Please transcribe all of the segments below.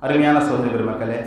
அருமையான சோதனை பெருமக்களே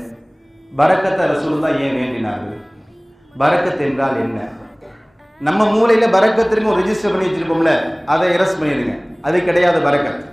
பரக்கத்தை தான் ஏன் வேண்டினார்கள்? பரக்கத் என்றால் என்ன? நம்ம மூலையில் பரக்கத்திற்கு ஒரு ரிஜிஸ்டர் பண்ணி வச்சிருப்போம்ல அதை எரஸ் பண்ணிடுங்க. அது கிடையாது பரக்கத்.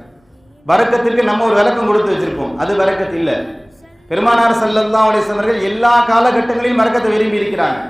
பரக்கத்திற்கு நம்ம ஒரு விளக்கம் கொடுத்து வச்சிருப்போம். அது பரக்கத் இல்லை. பெருமானார் ஸல்லல்லாஹு அலைஹி வஸல்லம் எல்லா காலகட்டங்களிலும் பரக்கத்தை விரும்பி இருக்கிறாங்க.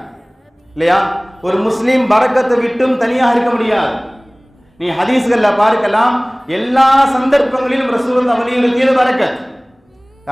இல்லையா? ஒரு முஸ்லீம் பரக்கத்தை விட்டும் தனியாக இருக்க முடியாது. நீ ஹதீஸ்களில் பார்க்கலாம் எல்லா சந்தர்ப்பங்களிலும் ரசூலுல்லாஹ் வலியுறுத்தியது பரக்கத்.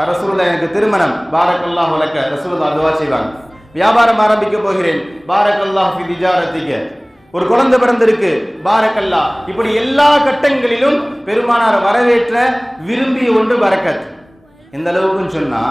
யா எனக்கு திருமணம். பாரக்கல்லாஹு லக்க. ரசூலுல்லாஹ் துவா செய்வாங்க. வியாபாரம் ஆரம்பிக்க போகிறேன். பாரக்கல்லாஹ் விஜாரத்திக்க ஒரு குழந்தை பிறந்திருக்கு. பாரக்கல்லா இப்படி எல்லா கட்டங்களிலும் பெருமானார் வரவேற்ற விரும்பிய ஒன்று பரக்கத். எந்த அளவுக்குன்னு சொன்னா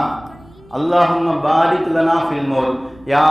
அல்லாஹும் பாரிக்கலனா ஃபில்மோல் ஃபில் யா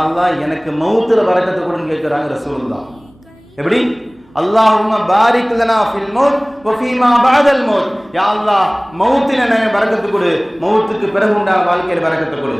எனக்கு மௌத்துல பரக்கத்தை கொடுன்னு கேட்குறாங்க ரசூலுல்லாஹ். எப்படி? அல்லாஹும்ம பாரிக் லனா ஃபில் மௌத் வ ஃபீமா பஅதல் மௌத். யா அல்லாஹ் மௌத்தில் எனக்கு பரக்கத்து கொடு. மௌத்துக்கு பிறகு உண்டான வாழ்க்கையில் பரக்கத்து கொடு.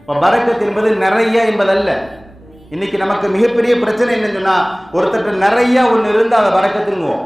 இப்போ பரக்கத் என்பது நிறைய என்பதல்ல. இன்னைக்கு நமக்கு மிகப்பெரிய பிரச்சனை என்னன்னு சொன்னா ஒருத்தர்ட்ட நிறைய ஒன்று இருந்தால் அதை பறக்கத்துங்குவோம்.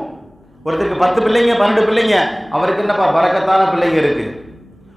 ஒருத்தருக்கு பத்து பிள்ளைங்க பன்னெண்டு பிள்ளைங்க அவருக்கு என்னப்பா பறக்கத்தான பிள்ளைங்க இருக்கு?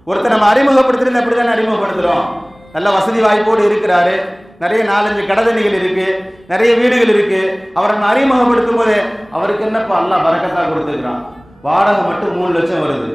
ஒருத்தர் நம்ம அறிமுகப்படுத்துறது அப்படி தானே அறிமுகப்படுத்துறோம்? நல்ல வசதி வாய்ப்போடு இருக்கிறாரு. நிறைய நாலஞ்சு கடதணிகள் இருக்கு. நிறைய வீடுகள் இருக்கு. அவரை அறிமுகப்படுத்தும் போது அவருக்கு என்னப்பா எல்லாம் பறக்கத்தா கொடுத்துருக்கிறான். வாடகை மட்டும் மூணு லட்சம் வருது.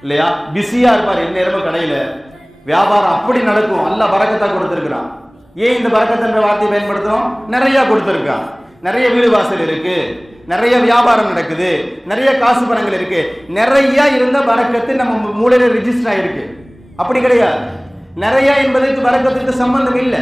இல்லையா? பிஸியா இருப்பார். எந்நேரமும் கடையில. வியாபாரம் அப்படி நடக்கும். அல்ல பறக்கத்தா கொடுத்துருக்கிறான். ஏன் இந்த பறக்கத்துன்ற வார்த்தையை பயன்படுத்துறோம்? நிறைய கொடுத்துருக்கான். நிறைய வீடு வாசல் இருக்கு. நிறைய வியாபாரம் நடக்குது. நிறைய காசு பணங்கள் இருக்கு. நிறைய இருந்த பறக்கத்து நம்ம மூளையில ரிஜிஸ்டர் ஆயிருக்கு. அப்படி கிடையாது. நிறைய என்பதற்கு வணக்கத்திற்கு சம்பந்தம் இல்லை.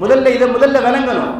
முதல்ல இதை முதல்ல விளங்கணும்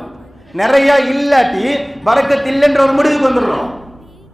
நிறைய இல்லாட்டி வரக்கத்து இல்லைன்ற ஒரு முடிவுக்கு வந்துடுறோம்.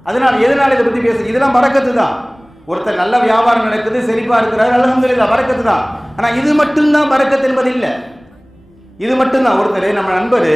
அதனால எதனால இதை பத்தி பேச இதெல்லாம் வரக்கத்து தான். ஒருத்தர் நல்ல வியாபாரம் நடக்குது செழிப்பா இருக்கிறாரு அல்ஹம்துலில்லாஹ் வரக்கத்து தான். ஆனா இது மட்டும்தான் வரக்கத்து என்பது இல்லை. இது மட்டும்தான். ஒருத்தர் நம்ம நண்பர்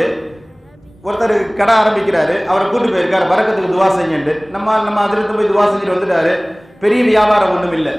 ஒருத்தர் கடை ஆரம்பிக்கிறாரு அவரை கூட்டு போயிருக்காரு வரக்கத்துக்கு துவா செய்யுண்டு நம்ம நம்ம அதிர்த்து போய் துவா செஞ்சுட்டு வந்துட்டாரு. பெரிய வியாபாரம் ஒன்றும் இல்லை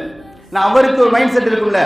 நான் அவருக்கு ஒரு மைண்ட் செட் இருக்கும்ல.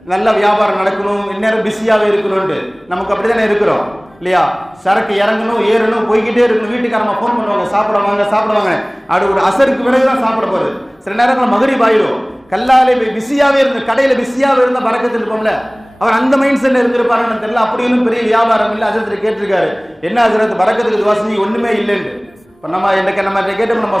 நல்ல வியாபாரம் நடக்கணும் இந்நேரம் பிஸியாகவே இருக்கணும்ட்டு நமக்கு அப்படி தானே இருக்கிறோம். இல்லையா? சரக்கு இறங்கணும் ஏறணும் போய்கிட்டே இருக்கணும். வீட்டுக்காரமா ஃபோன் பண்ணுவாங்க சாப்பிடுவாங்க சாப்பிடுவாங்க அது ஒரு அசருக்கு பிறகு தான் சாப்பிட போகிறது சில நேரத்தில் மகரி பாயிடும் கல்லாலே பிஸியாகவே இருந்த கடையில் பிஸியாகவே இருந்தால் பறக்கத்தில் இருப்போம்ல அவர் அந்த மைண்ட் செட்டில் இருந்திருப்பாருன்னு தெரியல. அப்படியும் பெரிய வியாபாரம் இல்லை. அசரத்தில் கேட்டிருக்காரு. என்ன அசரத்து பறக்கத்துக்கு துவாசி ஒன்றுமே இல்லைன்னு இப்போ நம்ம எனக்கு நம்ம கேட்டோம் நம்ம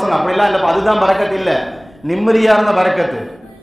சொன்னோம் அப்படிலாம் இல்லை அதுதான் பறக்கத்து இல்லை. நிம்மதியாக இருந்த பறக்கத்து.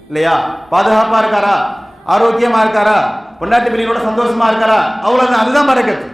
இல்லையா? பாதுகாப்பாக இருக்காரா? ஆரோக்கியமா இருக்காரா? பொண்டாட்டி பிள்ளைகளோட சந்தோஷமா இருக்காரா? அவ்வளவுதான் அதுதான் பறக்கத்து.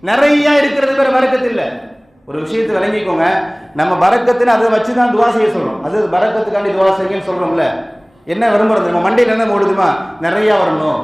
நிறைய இருக்கிறது பேர் பறக்கத்து இல்லை. ஒரு விஷயத்தை விளங்கிக்கோங்க. நம்ம பறக்கத்துன்னு அதை வச்சு தான் துவா செய்ய சொல்கிறோம் அது பறக்கத்துக்காண்டி துவா செய்யுங்கன்னு சொல்கிறோம்ல என்ன விரும்புறது நம்ம மண்டையில் என்ன ஓடுதுமா நிறையா வரணும்.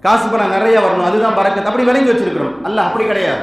காசு பணம் நிறையா வரணும். அதுதான் பறக்கத்து. அப்படி விளங்கி வச்சிருக்கிறோம். அல்ல அப்படி கிடையாது.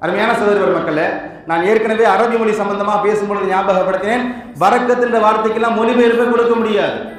அருமையான சகோதரர் மக்களே நான் ஏற்கனவே அரபி மொழி சம்பந்தமாக பேசும்பொழுது ஞாபகப்படுத்தினேன். பறக்கத்துன்ற வார்த்தைக்கெல்லாம் மொழிபெயர்ப்பை கொடுக்க முடியாது.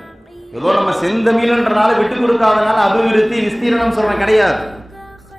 ஏதோ நம்ம செந்தமிழ்ன்றனால விட்டு கொடுக்காதனால அபிவிருத்தி விஸ்தீரணம் சொல்றேன் கிடையாது.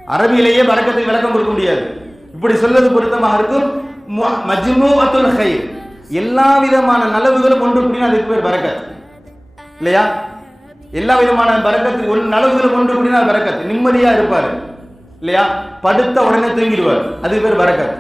அரபியிலேயே பறக்கத்துக்கு விளக்கம் கொடுக்க முடியாது. இப்படி சொல்வது பொருத்தமாக இருக்கும். மஜ்மூஅத்துல் ஹைர் எல்லா விதமான நலவுகளும் ஒன்று கூடினா அதுக்கு பேர் பறக்கத் இல்லையா? எல்லா விதமான பரக்கத்து ஒரு நலவுகளும் ஒன்று கூடினா பறக்கத் நிம்மதியா இருப்பார். இல்லையா? படுத்த உடனே தூங்கிடுவார். அதுக்கு பேர் பறக்கத்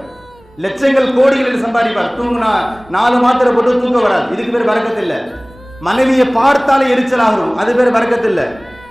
லட்சங்கள் கோடிகளில் சம்பாதிப்பார். தூங்குனா நாலு மாத்திரை போட்டு தூங்க வராது. இதுக்கு பேர் பரக்கத் இல்லை. மனைவியை பார்த்தாலே எரிச்சலாகும். அது பேர் பறக்கத்து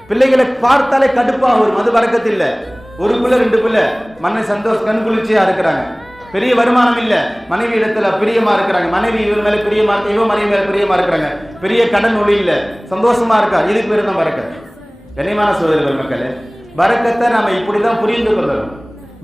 பிள்ளைகளை பார்த்தாலே கடுப்பாக வரும் அது பறக்கத்து ஒரு பிள்ளை ரெண்டு பிள்ளை. மண்ணை சந்தோஷ் கண் குளிர்ச்சியாக இருக்கிறாங்க. பெரிய வருமானம் இல்லை. மனைவி இடத்துல பிரியமா இருக்கிறாங்க. மனைவி இவர் மேலே பிரியமா இருக்க இவன் மனைவி மேலே பிரியமா இருக்கிறாங்க. பெரிய கடன் ஒளி இல்லை. சந்தோஷமா இருக்கா இதுக்கு பேர் தான் பறக்கத் கண்ணியமான சோதரர்கள் மக்களே நம்ம இப்படி தான் புரிந்து கொள்ளணும்.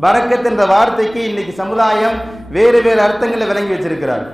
வரக்கத்து என்ற வார்த்தைக்கு இன்னைக்கு சமுதாயம் வேறு வேறு அர்த்தங்களை விளங்கி வச்சிருக்கிறார்.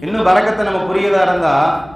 இன்னும் வரக்கத்தை நம்ம புரியதா இருந்தால்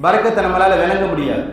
பறக்கத்தை நம்மளால விளங்க முடியாது.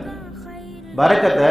பறக்கத்தை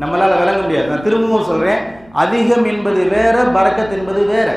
நம்மளால விளங்க முடியாது. நான் திரும்பவும் சொல்றேன் அதிகம் என்பது வேற பறக்கத் என்பது வேற.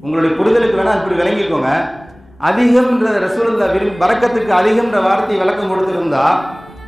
உங்களுடைய புரிதலுக்கு வேணா இப்படி விளங்கிக்கோங்க. அதிகம்ன்ற ரசூலுல்லா விரும்பி பறக்கத்துக்கு அதிகம்ன்ற வார்த்தை விளக்கம் கொடுத்துருந்தா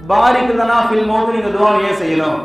பாரிக்கு தானா ஃபில் மோது நீங்க துவா ஏன் செய்யணும்?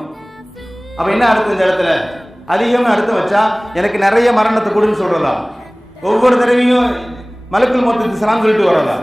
அப்ப என்ன அர்த்தம் இந்த இடத்துல? அதிகம்னு அர்த்தம் வச்சா எனக்கு நிறைய மரணத்தை கொடுன்னு சொல்றதா? ஒவ்வொரு தடவையும் மலக்குள் மொத்தத்துக்கு சலாம் சொல்லிட்டு வரதா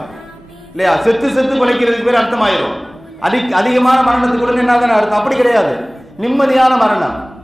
இல்லையா? செத்து செத்து பிழைக்கிறதுக்கு பேர் அர்த்தமாயிரும். அதி அதிகமான மரணத்துக்கு உடனே என்ன தானே அர்த்தம்? அப்படி கிடையாது. நிம்மதியான மரணம்.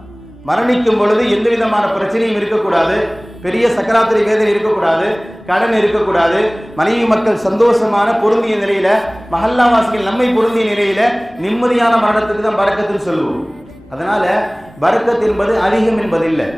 மரணிக்கும் பொழுது எந்த விதமான பிரச்சனையும் இருக்கக்கூடாது. பெரிய சக்கராத்திரி வேதனை இருக்கக்கூடாது. கடன் இருக்கக்கூடாது. மனைவி மக்கள் சந்தோஷமான பொருந்திய நிலையில மஹல்லாவாசிகள் நம்மை பொருந்திய நிலையில நிம்மதியான மரணத்துக்கு தான் பறக்கத்துன்னு சொல்லுவோம். அதனால பரக்கத் என்பது அதிகம் என்பதில்லை.